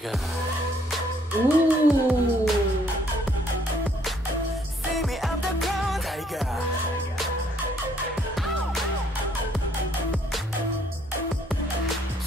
Tiger. Ooh. See me on the ground. Tiger.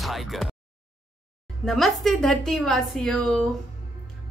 Tiger. Namaste Dharti Vasiyo.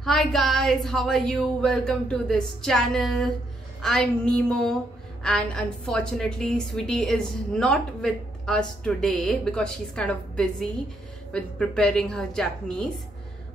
Hi guys, how are you? Welcome to this channel. I'm Nemo and unfortunately Sweety is not with us today because she's kind of busy with preparing her Japanese.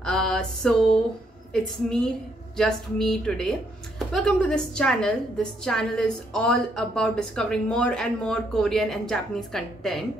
Uh, so it's me, just me today. Welcome to this channel. This channel is all about discovering more and more Korean and Japanese content.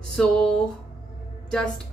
So just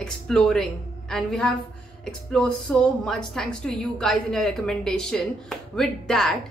exploring and we have explored so much thanks to you guys in your recommendation with that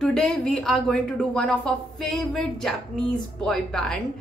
today we are going to do one of our favorite japanese boy band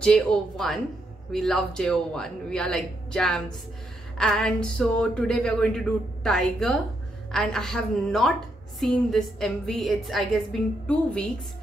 jo1 we love jo1 we are like jams and so today we are going to do tiger. And i have not seen this mv it's i guess been two weeks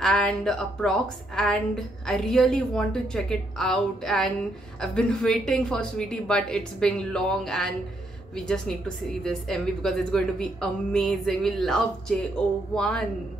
and approx. And i really want to check it out. And i've been waiting for sweety but it's been long and we just need to see this mv because it's going to be amazing. We love jo1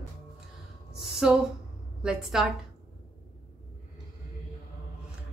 so let's start.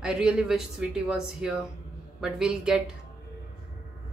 I really wish sweety was here but we'll get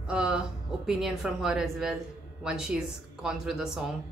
a opinion from her as well once she's gone through the song.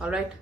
All right?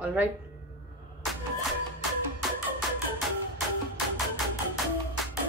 All right?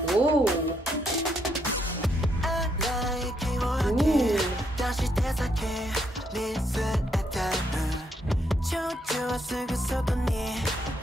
Oh. 나의 Ooh.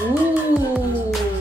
ooh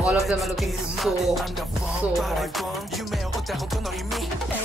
all of them are looking so, so hot.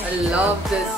I love this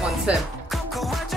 concept.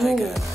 Underground ooh See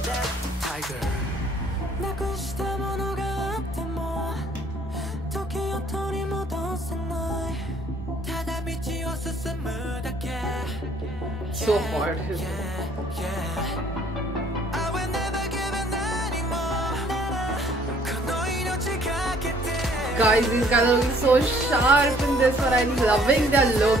けて guys these guys are looking so sharp in this one. I'm loving their look.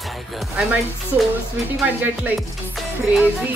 Tiger i might so sweety might get like crazy.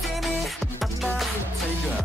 See me I'm not Tiger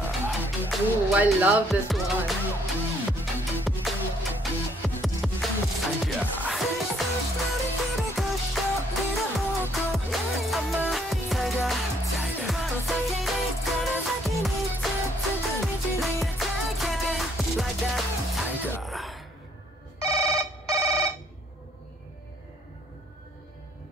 ooh i love this one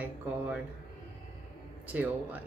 my god. JO1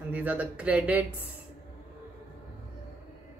and these are the credits.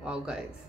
Wow guys.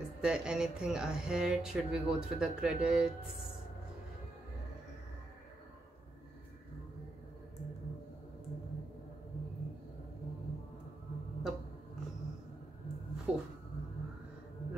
Is there anything ahead? Should we go through the credits?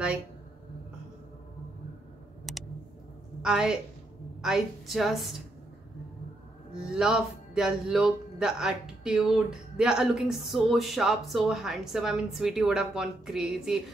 Like I I just love their look, the attitude. They are looking so sharp, so handsome. I mean, Sweety would have gone crazy.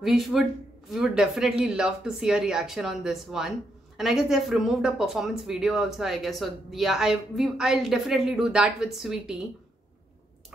We would we would definitely love to see a reaction on this one. And I guess they've removed a performance video also. I guess so. Yeah, I we I'll definitely do that with Sweety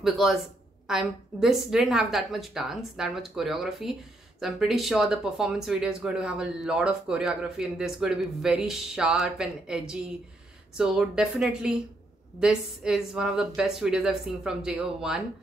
because I'm this didn't have that much dance, that much choreography. So I'm pretty sure the performance video is going to have a lot of choreography and this is going to be very sharp and edgy. So definitely this is one of the best videos I've seen from JO1.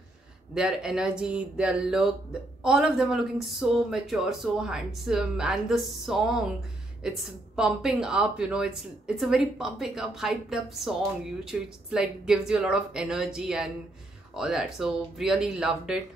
Their energy, their look, all of them are looking so mature, so handsome and the song it's pumping up you know it's it's a very pumping up hyped up song you it's like gives you a lot of energy and all that so really loved it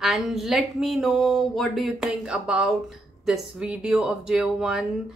and let me know what do you think about this video of JO1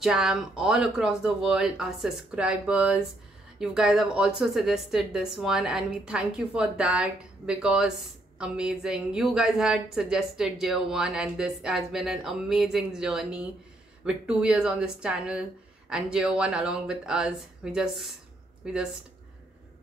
jam all across the world our subscribers. You guys have also suggested this one and we thank you for that because amazing. You guys had suggested JO1 and this has been an amazing journey with two years on this channel and JO1 along with us. We just we just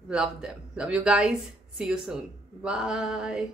love them. Love you guys. See you soon. Bye